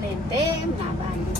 เล่นเต็มหน้าบ้านอยู่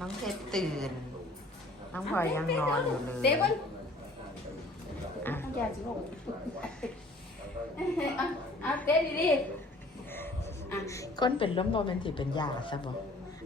น้องเพชรตื่น น้องพลอยยังนอนอยู่เลยเต้บนอะยาสิลูกเอาเอาเต้ดีๆอะคนเป็นล้มบ่เป็นสิเป็นยาซะบ่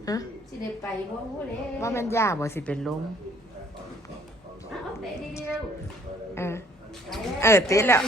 ฮะสิได้ไปบ่ฮู้เด้ว่าเป็นยาบ่สิเป็นล้ม เอาเอาเต้ดีๆเร็วเออไปแล้ว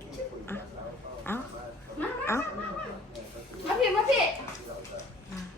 เ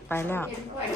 ไปแล้วเห็นก่อย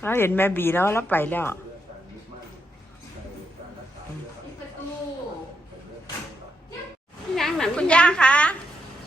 เราเห็นแม่บีแล้วแล้วไปแล้วปิดประตูที่นั่งหนังคุณย่าคะ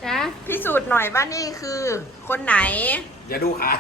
จ้าพิสูจน์หน่อยว่านี่คือ คนไหน อย่าดูขา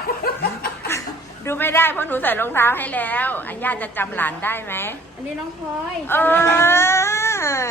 ดูไม่ได้เพราะหนูใส่รองเท้าให้แล้วอันย่าจะจำหลานได้ไหมอันนี้น้องพลอยเอ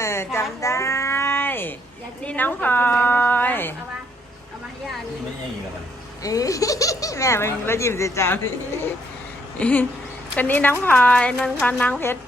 อจำได้นี่น้องพลอยเอามาเอามาให้ย่านี่ไม่ใช่อย่างนี้แล้วมันอี แม่มันมายิ้มสิจ้าคนนี้น้องพลอยนนท์คอนนางเพชร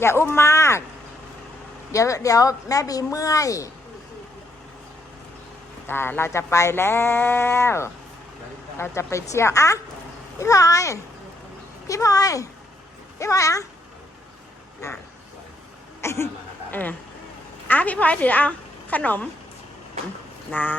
อย่าอุ้มมาก เดี๋ยวเดี๋ยวแม่บีเมื่อยแต่เราจะไปแล้ว เราจะไปเที่ยวอะพี่พลอย พี่พลอย พี่พลอยอะอะเอออะพี่พลอยถือเอาขนมนา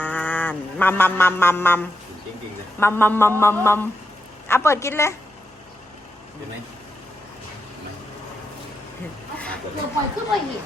นมัมมัมมัมมัมมัม จริงๆเลยมัมมัมมัมมัมมัมอะเปิดกินเลยเห็นไหมเห็นไหมอะกดเลเดี๋ยยวปล่อยขึ้นมาเห็น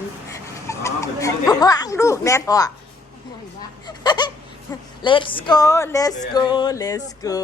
อ๋อเป็นเพื่อนเลยว่างลูกแน่พอ let's go let's go let's go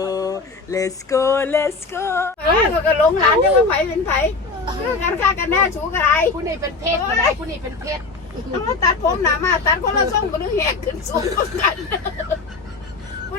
let's go let's go เออมันก็หลงหลานจะว่าไผเป็นไผเรื่องกันค่ากันแน่สูกันไรผู้นี้เป็นเพชรผู้ใดผู้นี้เป็นเพชรต้องมาตัดผมหนามาตัดคนละทรงก็นึงแหกขึ้นสูงเห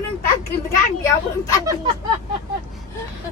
มือนกันผู้หนึงตัดขึ้นข้างเดียวผู้หนึงตัด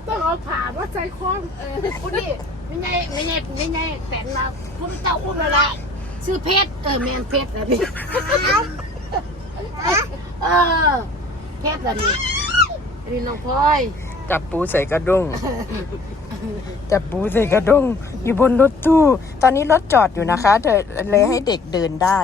ต้องเอาผ่ามาใส่คล้องเออผู้นี้ไม่ใช่ไม่ใช่ไม่ใช่แต่นมาผู้เจ้าอุ้มแล้วละชื่อเพชรเออแมนเพชรอะนี่เออเพชรอะนี่อันนี้น้องพลอยจับปูใส่กระด้งจับปูใส่กระด้งอยู่บนรถตู้ ตอนนี้รถจอดอยู่นะคะ เธอเลยให้เด็กเดินได้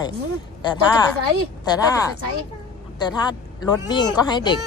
แต่พ่อถ้าจะไปใส่แต่พ่อถ้าจะไปใส่แต่ถ้า รถวิ่งก็ให้เด็ก